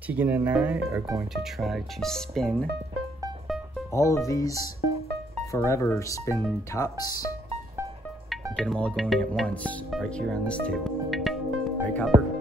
Teigen and I are going to try to spin all of these forever spin tops. Get them all going at once, right here on this table. Right, Copper?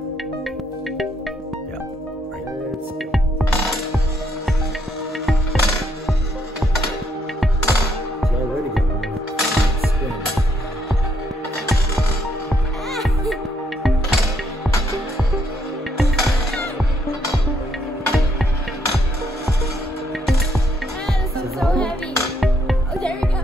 So heavy. Oh, there we go.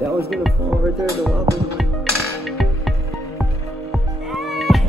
That was gonna fall right there, the wobble.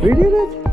We did it!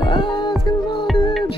ah, it's gonna fall, dude!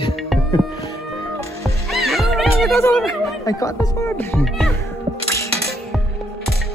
it goes over! I caught this one!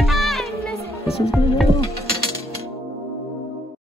Ah. This one's gonna go.